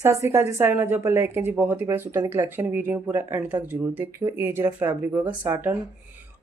ਸਤਿ ਸ੍ਰੀ ਅਕਾਲ ਜੀ ਸਾਰਿਆਂ ਨੂੰ। ਅੱਜ ਆਪਾਂ ਲੈ ਕੇ ਜੀ ਬਹੁਤ ਹੀ ਬੜੇ ਸੂਟਾਂ ਦੀ ਕਲੈਕਸ਼ਨ ਵੀਡੀਓ ਨੂੰ ਪੂਰਾ ਐਂਡ ਤੱਕ ਜਰੂਰ ਦੇਖਿਓ। ਇਹ ਜਿਹੜਾ ਫੈਬਰਿਕ ਹੋਗਾ ਸਾਟਨ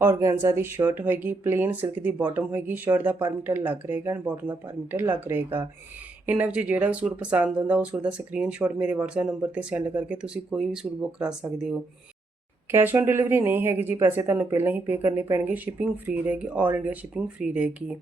ਔਰਗੈਂਜ਼ਾ ਦੀ ਸ਼ਰਟ ਹੋਏਗੀ ਪਲੇਨ ਸਿਲਕ ਦੀ ਬਾਟਮ ਹੋਏਗੀ। ਸ਼ਰਟ ਦਾ ਪਰ ਮੀਟਰ ਲੱਗ ਰਹੇਗਾ ਐਂਡ ਬਾਟਮ ਦਾ ਪਰ ਮੀਟਰ ਲੱਗ ਰਹੇਗਾ। ਇਹਨਾਂ ਵਿੱਚ ਜਿਹੜਾ ਵੀ ਸੂਟ ਪਸੰਦ ਆਉਂਦਾ, ਉਹ ਸੂਟ ਦਾ ਸਕਰੀਨਸ਼ਾਟ ਮੇਰੇ WhatsApp ਨੰਬਰ ਤੇ ਸੈਂਡ ਕਰਕੇ ਤੁਸੀਂ ਕੋਈ ਵੀ ਸੂਟ ਬੁੱਕ ਕਰਾ ਸਕਦੇ ਹੋ। ਕੈਸ਼ ਔਨ ਡਿਲੀਵਰੀ ਨਹੀਂ ਹੈਗੀ ਜੀ, ਪੈਸੇ ਤੁਹਾਨੂੰ ਪਹਿਲਾਂ ਹੀ ਪੇ ਕਰਨੇ ਪੈਣਗੇ। ਸ਼ਿਪਿੰਗ ਫ੍ਰੀ ਰਹੇਗੀ ਆਲ ਇੰਡੀਆ ਸ਼ਿਪਿੰਗ ਫ੍ਰੀ ਰਹੇਗੀ।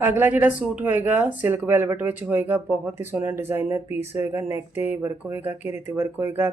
ਅਗਲਾ ਜਿਹੜਾ ਸੂਟ ਹੋਏਗਾ ਸਿਲਕ ਵੈਲਵਟ ਵਿੱਚ ਹੋਏਗਾ, ਬਹੁਤ ਹੀ ਸੋਹਣਾ ਡਿਜ਼ਾਈਨਰ ਪੀਸ ਹੋਏਗਾ ਨੈਕ ਤੇ ਵਰਕ ਹੋਏਗਾ, ਘੇਰੇ ਤੇ ਵਰਕ ਹੋਏਗਾ,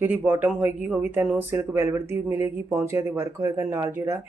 ਜਿਹੜੀ ਬਾਟਮ ਹੋਏਗੀ, ਉਹ ਵੀ ਤੁਹਾਨੂੰ ਸਿਲਕ ਵੈਲਵਟ ਦੀ ਮਿਲੇਗੀ, ਪੌਂਚਿਆਂ ਦੇ ਵਰਕ ਹੋਏਗਾ, ਨਾਲ ਜਿਹੜਾ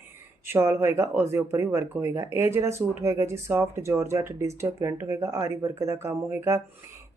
ਸ਼ਾਲ ਹੋਏਗਾ ਉਸ ਦੇ ਉੱਪਰ ਹੀ ਵਰਕ ਹੋਏਗਾ। ਇਹ ਜਿਹੜਾ ਸੂਟ ਹੋਏਗਾ ਜੀ ਸੌਫਟ ਜਾਰਜਟ ਡਿਜੀਟਲ ਪ੍ਰਿੰਟ ਹੋਏਗਾ, ਆਰੀ ਵਰਕ ਦਾ ਕੰਮ ਹੋਏਗਾ,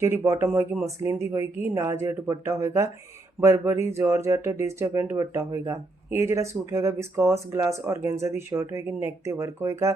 ਜਿਹੜੀ ਬਾਟਮ ਹੋਏਗੀ ਮਸਲਿਨ ਦੀ ਹੋਏਗੀ, ਨਾਲ ਜਿਹੜਾ ਦੁਪੱਟਾ ਹੋਏਗਾ burberry georgette digital print dupatta ਹੋਏਗਾ। ਇਹ ਜਿਹੜਾ ਸੂਟ ਹੋਏਗਾ ਵਿਸਕੋਸ ਗਲਾਸ ਔਰਗੈਂਜ਼ਾ ਦੀ ਸ਼ਰਟ ਹੋਏਗੀ ਨੈਕ ਤੇ ਵਰਕ ਹੋਏਗਾ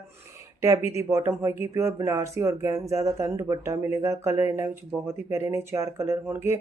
ਟੈਬੀ ਦੀ ਬਾਟਮ ਹੋਏਗੀ ਪਿਓਰ ਬਨਾਰਸੀ ਔਰਗੈਂਜ਼ਾ ਦਾ ਤੁਹਾਨੂੰ ਦੁਪੱਟਾ ਮਿਲੇਗਾ ਕਲਰ ਇਹਨਾਂ ਵਿੱਚ ਬਹੁਤ ਹੀ ਪਿਆਰੇ ਨੇ, ਚਾਰ ਕਲਰ ਹੋਣਗੇ।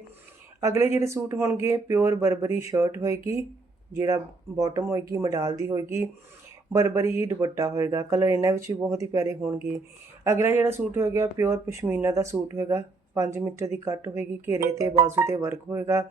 ਅਗਲੇ ਜਿਹੜੇ ਸੂਟ ਹੋਣਗੇ ਪਿਓਰ ਬਰਬਰੀ ਸ਼ਰਟ ਹੋਏਗੀ, ਜਿਹੜਾ ਬਾਟਮ ਹੋਏਗੀ, ਮਡਾਲ ਦੀ ਹੋਏਗੀ, ਬਰਬਰੀ ਹੀ ਦੁਪੱਟਾ ਹੋਏਗਾ ਕਲਰ ਇਹਨਾਂ ਵਿੱਚ ਵੀ ਬਹੁਤ ਹੀ ਪਿਆਰੇ ਹੋਣਗੇ। ਅਗਲਾ ਜਿਹੜਾ ਸੂਟ ਹੋਏਗਾ ਪਿਓਰ ਪਸ਼ਮੀਨਾ ਦਾ ਸੂਟ ਹੋਏਗਾ 5 ਮੀਟਰ ਦੀ ਕੱਟ ਹੋਏਗੀ, ਘੇਰੇ ਤੇ ਬਾਜ਼ੂ ਤੇ ਵਰਕ ਹੋਏਗਾ।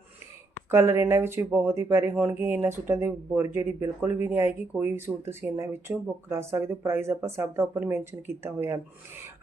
ਕਲਰ ਇਹਨਾਂ ਵਿੱਚ ਵੀ ਬਹੁਤ ਹੀ ਪਿਆਰੇ ਹੋਣਗੇ। ਇਹਨਾਂ ਸੂਟਾਂ ਦੇ ਬੁਰ ਜਿਹੜੀ ਬਿਲਕੁਲ ਵੀ ਨਹੀਂ ਆਏਗੀ। ਕੋਈ ਵੀ ਸੂਟ ਤੁਸੀਂ ਇਹਨਾਂ ਵਿੱਚੋਂ ਬੁੱਕ ਕਰਾ ਸਕਦੇ ਹੋ। ਪ੍ਰਾਈਸ ਆਪਾਂ ਸਭ ਦਾ ਉੱਪਰ ਮੈਂਸ਼ਨ ਕੀਤਾ ਹੋਇਆ।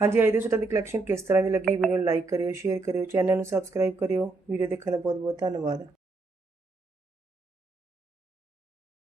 ਹਾਂਜੀ, ਅੱਜ ਦੇ ਸੂਟਾਂ ਦੀ ਕਲੈਕਸ਼ਨ ਕਿਸ ਤਰ੍ਹਾਂ ਦੀ ਲੱਗੀ? ਵੀਡੀਓ ਨੂੰ ਲਾਈਕ ਕਰਿਓ ਸ਼ੇਅਰ ਕਰਿਓ ਚੈਨਲ ਨੂੰ ਸਬਸਕ੍ਰਾਈਬ ਕਰਿਓ। ਵੀਡੀਓ ਦੇਖਣ ਦਾ ਬਹੁਤ ਬਹੁਤ ਧੰਨਵਾਦ।